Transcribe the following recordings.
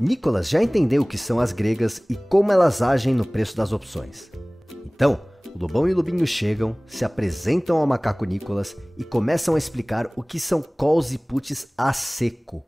Nicolas já entendeu o que são as gregas e como elas agem no preço das opções. Então, Lobão e o Lobinho chegam, se apresentam ao macaco Nicolas e começam a explicar o que são calls e puts a seco.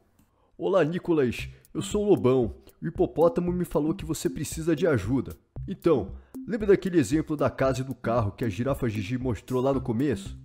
Olá, Nicolas. Eu sou o Lobão. O hipopótamo me falou que você precisa de ajuda. Então, lembra daquele exemplo da casa e do carro que a girafa Gigi mostrou lá no começo?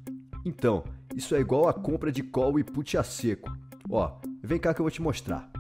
Então, isso é igual a compra de call e put a seco. Ó, vem cá que eu vou te mostrar.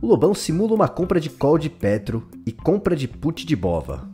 O Lobão simula uma compra de call de Petro e compra de put de Bova.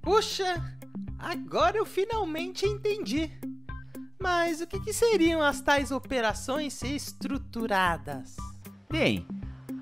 Puxa, agora eu finalmente entendi. Mas o que, que seriam as tais operações estruturadas? Bem,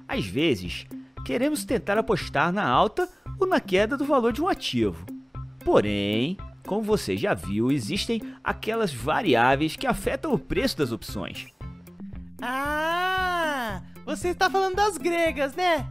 às vezes queremos tentar apostar na alta ou na queda do valor de um ativo. Porém, como você já viu, existem aquelas variáveis que afetam o preço das opções. Ah, você está falando das gregas, né?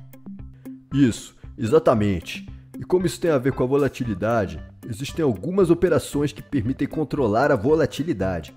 Isso, exatamente. E como isso tem a ver com a volatilidade, existem algumas operações que permitem controlar a volatilidade.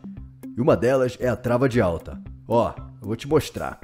E uma delas é a trava de alta. Ó, eu vou te mostrar.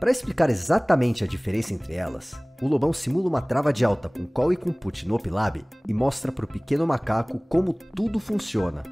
Para explicar exatamente a diferença entre elas, o Lobão simula uma trava de alta com call e com put no Opilab e mostra para o pequeno macaco como tudo funciona.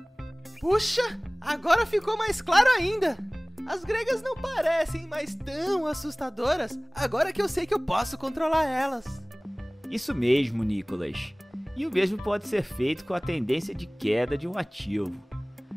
Puxa, agora ficou mais claro ainda. As gregas não parecem mais tão assustadoras agora que eu sei que eu posso controlar elas. Isso mesmo, Nicolas. E o mesmo pode ser feito com a tendência de queda de um ativo.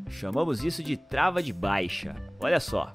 Chamamos isso de trava de baixa. Olha só.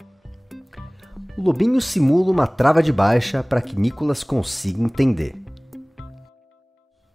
O lobinho simula uma trava de baixa para que Nicolas consiga entender.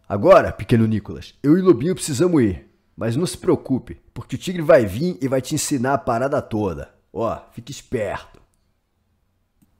Agora, pequeno Nicolas, eu e o lobinho precisamos ir. Mas não se preocupe, porque o tigre vai vir e vai te ensinar a parada toda. Ó, fique esperto.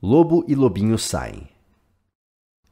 Lobo e Lobinho saem.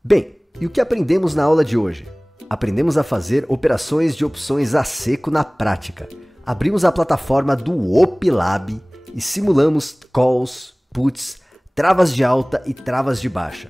Bem, e o que aprendemos na aula de hoje? Aprendemos a fazer operações de opções a seco na prática. Abrimos a plataforma do OpLab e simulamos calls, puts, travas de alta e travas de baixa.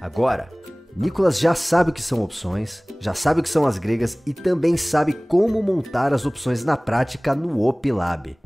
Agora, Nicolas já sabe o que são opções, já sabe o que são as gregas e também sabe como montar as opções na prática no OpLab.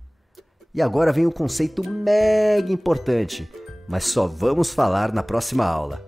E agora vem um conceito mega importante, mas só vamos falar na próxima aula.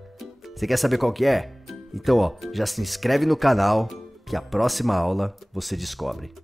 Você quer saber qual que é? Então, ó, já se inscreve no canal que a próxima aula você descobre.